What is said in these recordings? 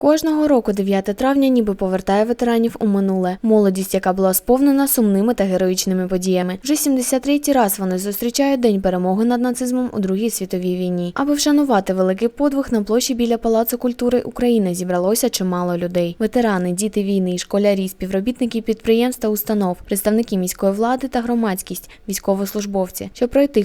Кожного року 9 травня ніби повертає ветеранів у минуле. Молодість, яка була сповнена сумними та героїчними подіями. Вже 73-й раз вони зустрічають День перемоги над нацизмом у Другій світовій війні. Аби вшанувати великий подвиг на площі біля Палацу культури України зібралося чимало людей. Ветерани, діти війни, школярі, співробітники підприємств та установ, представники міської влади та громадськість, військовослужбовці, щоб пройти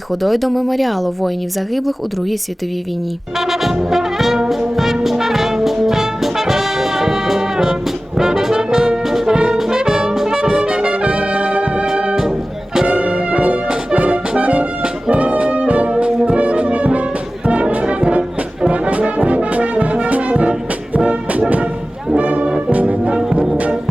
ходою до меморіалу воїнів загиблих у Другій світовій війні.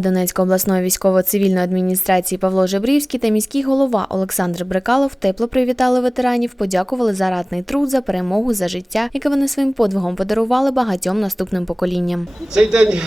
Донецької обласної військово-цивільної адміністрації Павло Жебрівський та міський голова Олександр Брикалов тепло привітали ветеранів, подякували за ратний труд, за перемогу, за життя, яке вони своїм подвигом подарували багатьом наступним поколінням. Цей день,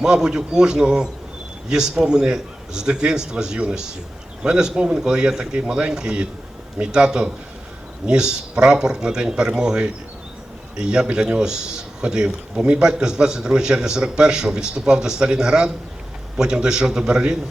мабуть, у кожного є спомини з дитинства, з юності. У мене спомин, коли я такий маленький, мій тато ніс прапор на День перемоги, і я біля нього ходив. Бо мій батько з 22 червня 41-го відступав до Сталінграду, потім дійшов до Берліну.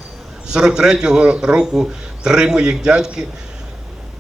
43-го року три моїх дядьки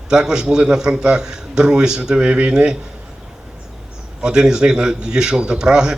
також були на фронтах Другої світової війни. Один із них дійшов до Праги.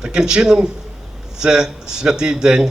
Таким чином, це святий день,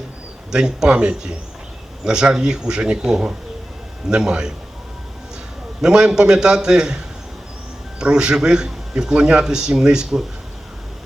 день пам'яті. На жаль, їх уже нікого немає. Ми маємо пам'ятати про живих і вклонятися їм низько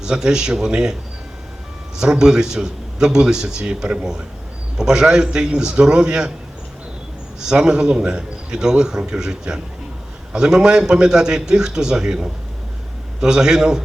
за те, що вони зробили цю, добилися цієї перемоги. Побажаю їм здоров'я, саме головне, і довгих років життя. Але ми маємо пам'ятати і тих, хто загинув хто загинув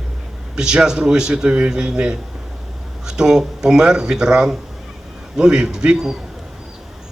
під час Другої світової війни, хто помер від ран, ну і від віку,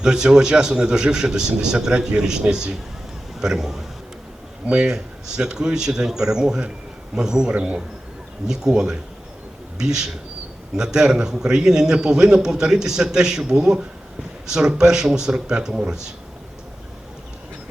до цього часу не доживши до 73-ї річниці перемоги. Ми, святкуючи День перемоги, ми говоримо ніколи більше на теренах України не повинно повторитися те, що було в 41-45 році.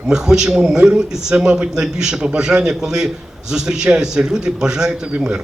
Ми хочемо миру, і це, мабуть, найбільше побажання, коли зустрічаються люди, бажають тобі миру.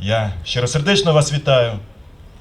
Я щиросердечно вас вітаю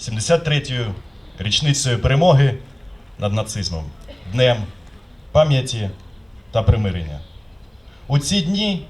73-ю річницею перемоги над нацизмом, Днем пам'яті та примирення. У ці дні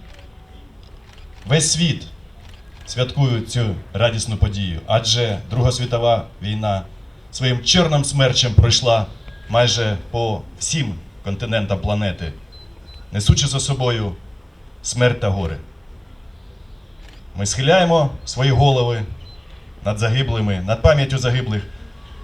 весь світ святкує цю радісну подію, адже Друга світова війна своїм чорним смерчем пройшла майже по всім континентам планети, несучи за собою смерть та горе. Ми схиляємо свої голови над загиблими, над пам'яттю загиблих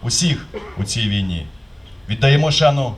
усіх у цій війні. Віддаємо шану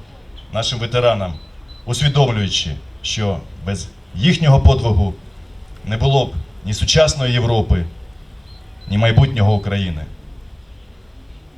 нашим ветеранам, усвідомлюючи, що без їхнього подвигу не було б ні сучасної Європи, ні майбутнього України.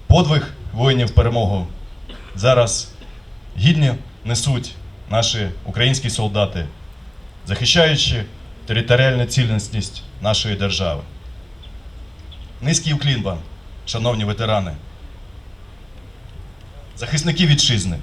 Подвиг воїнів перемогу зараз гідні несуть наші українські солдати, захищаючи територіальну цілісність нашої держави. Низький уклін вам, шановні ветерани, захисники вітчизни,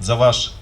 за ваш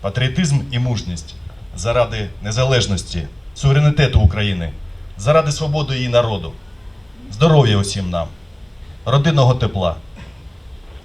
патріотизм і мужність заради незалежності, суверенітету України, заради свободи її народу, здоров'я усім нам, родинного тепла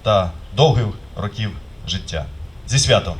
та довгих років життя. Зі святом!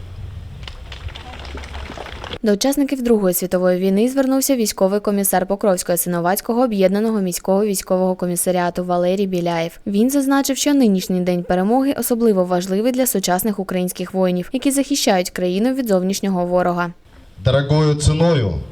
До учасників Другої світової війни звернувся військовий комісар Покровського Синовацького об'єднаного міського військового комісаріату Валерій Біляєв. Він зазначив, що нинішній день перемоги особливо важливий для сучасних українських воїнів, які захищають країну від зовнішнього ворога. Дорогою ценою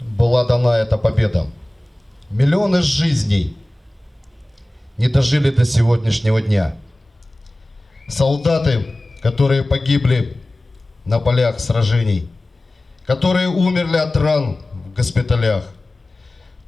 была дана эта победа. Миллионы жизней не дожили до сегодняшнего дня. Солдаты, которые погибли на полях сражений, которые умерли от ран в госпиталях,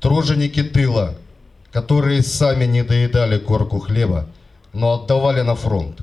труженики тыла, которые сами не доедали корку хлеба, но отдавали на фронт.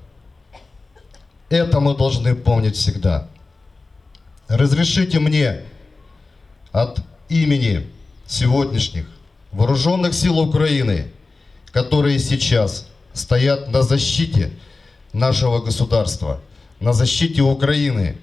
Это мы должны помнить всегда. Разрешите мне от имени сегодняшних вооруженных сил Украины, которые сейчас стоят на защите нашего государства, на защите Украины,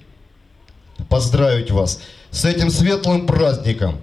поздравить вас с этим светлым праздником,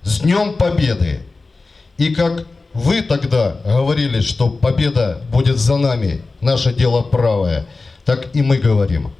с Днем Победы И как вы тогда говорили, что победа будет за нами, наше дело правое, так и мы говорим.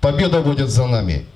Победа будет за нами.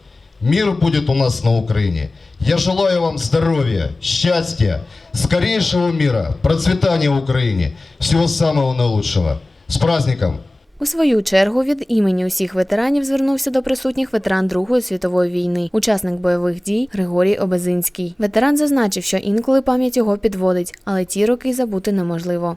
Мир будет у нас на Украине. Я желаю вам здоровья, счастья, скорейшего мира, процветания в Украине. Всего самого наилучшего. С праздником! У свою чергу від імені усіх ветеранів звернувся до присутніх ветеран Другої світової війни, учасник бойових дій Григорій Обезинський. Ветеран зазначив, що інколи пам'ять його підводить, але ті роки забути неможливо.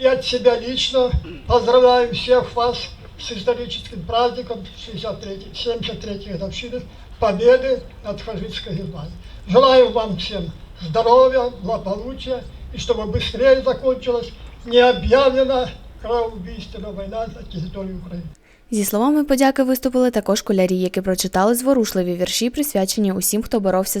И от себя лично поздравляю всех вас с историческим праздником 63 73 годовщины победы над фашистской Германией. Желаю вам всем здоровья, благополучия и чтобы быстрее закончилась необъявленная кровоубийственная война на территории Украины. Зі словами подяки виступили також школярі, які прочитали зворушливі вірші, присвячені усім, хто боровся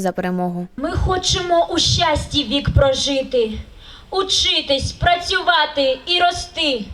за перемогу. Ми хочемо у щасті вік прожити, учитись, працювати і рости,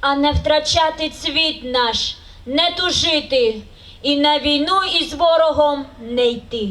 а не втрачати цвіт наш, не тужити і на війну із ворогом не йти.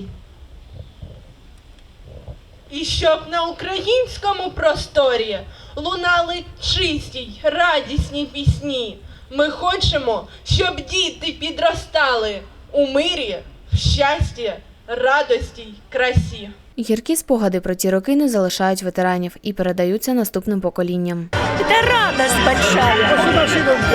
І щоб на українському просторі лунали чисті радісні пісні. Ми хочемо, щоб діти підростали у мирі, в щасті, радості й красі. Гіркі спогади про ті роки не залишають ветеранів і передаються наступним поколінням. Это радость большая.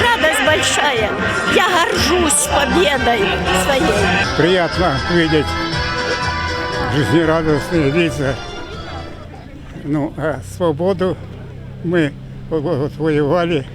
Радость большая. Я горжусь победой своей. приятно видеть жизнерадостные лица. Ну, а свободу мы вот воевали,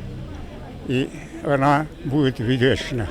и она будет вечна.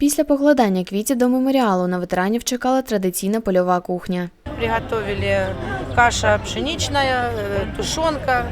Після покладання квітів до меморіалу на ветеранів чекала традиційна польова кухня. Приготовили каша пшеничная, э, тушенка,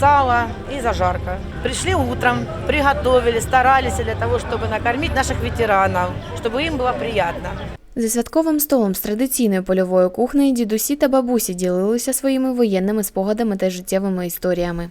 сало и зажарка. Пришли утром, приготовили, старались для того, чтобы накормить наших ветеранов, чтобы им было приятно. За святковим столом з традиційною польовою кухнею дідусі та бабусі ділилися своїми воєнними спогадами та життєвими історіями.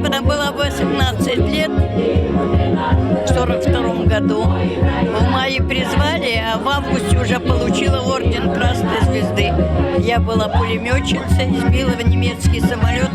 Мне было 18 лет в 42 году. В мае призвали, а в августе уже получила орден Красной Звезды. Я была пулеметчицей, сбила в немецкий самолет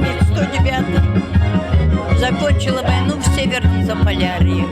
Ми-109. Закончила войну в Северном Заполярье.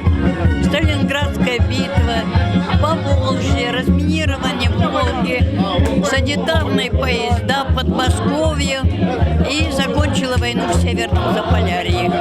Сталинградская битва, Поволжье, разминирование Волги, санитарные поезда, Подмосковье и закончила войну в Северном Заполярье.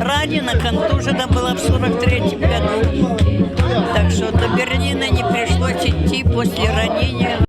Ранена, контужена была в 43 году. Так что до Берлина не пришлось идти после ранения.